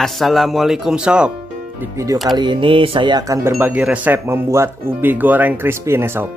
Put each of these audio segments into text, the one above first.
Assalamualaikum sob. Di video kali ini saya akan berbagi resep membuat ubi goreng crispy nih sob.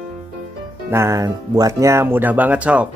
Nah buatnya mudah banget sob.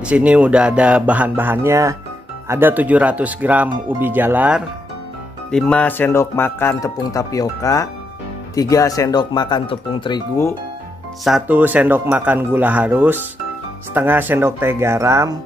Di sini udah ada bahan-bahannya. Ada 700 gram ubi jalar 5 sendok makan tepung tapioka 3 sendok makan tepung terigu 1 sendok makan gula halus setengah sendok teh garam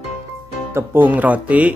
tepung roti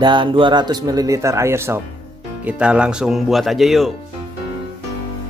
dan 200 ml air sob kita langsung buat aja yuk.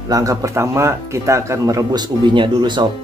Langkah pertama kita akan merebus ubinya dulu sob.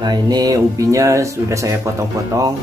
Nah ini ubinya sudah saya potong-potong.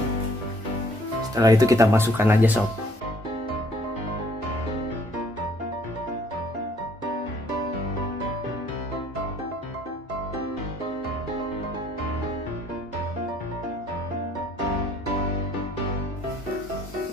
Setelah itu kita masukkan aja sob.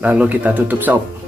Lalu kita tutup sob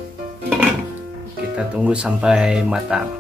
kita tunggu sampai matang.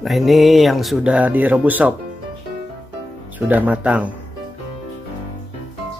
Nah ini yang sudah direbus sob. Sudah matang.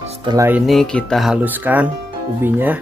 Setelah ini kita haluskan ubinya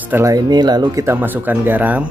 Setelah ini lalu kita masukkan garam,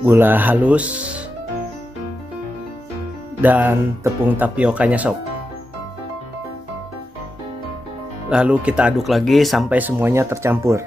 gula halus, dan tepung tapiokanya sob. Lalu kita aduk lagi sampai semuanya tercampur.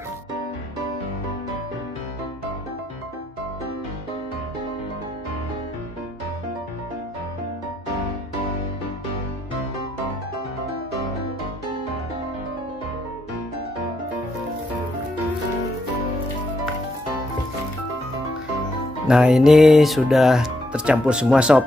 Nah ini sudah tercampur semua sob.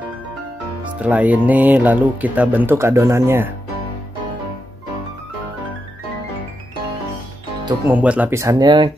Setelah ini lalu kita bentuk adonannya. Untuk membuat lapisannya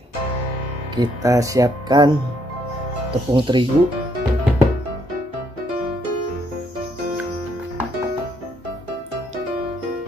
Kita siapkan tepung terigu.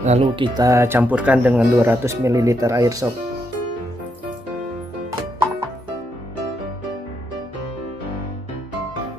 Lalu kita campurkan dengan 200 ml air sob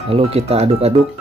lalu kita aduk-aduk.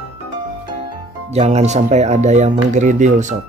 Jangan sampai ada yang menggeridil sob.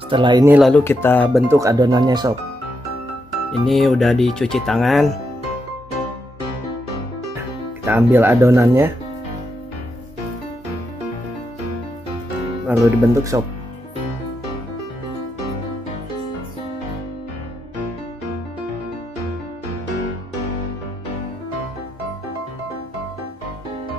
Setelah ini lalu kita bentuk adonannya sob. Ini udah dicuci tangan. Kita ambil adonannya. Lalu dibentuk sob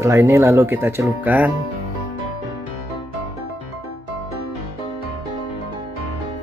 Setelah ini lalu kita celupkan.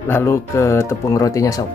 Lalu ke tepung rotinya sob.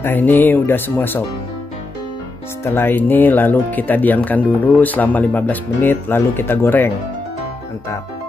Nah ini udah semua sob. Setelah ini lalu kita diamkan dulu selama 15 menit lalu kita goreng. Mantap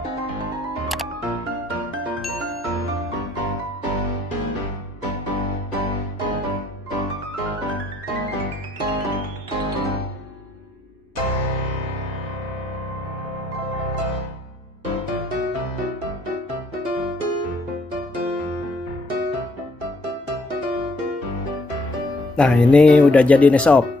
Nah ini udah jadi nih sob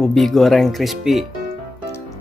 ubi goreng crispy.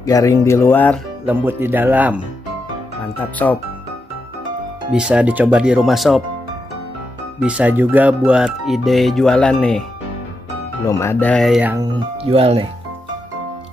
Garing di luar, lembut di dalam. Mantap sob. Bisa dicoba di rumah sob. Bisa juga buat ide jualan nih. Belum ada yang jual nih.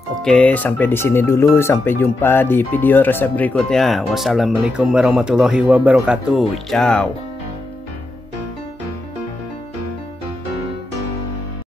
Oke, sampai di sini dulu. Sampai jumpa di video resep berikutnya. Wassalamualaikum warahmatullahi wabarakatuh. Ciao.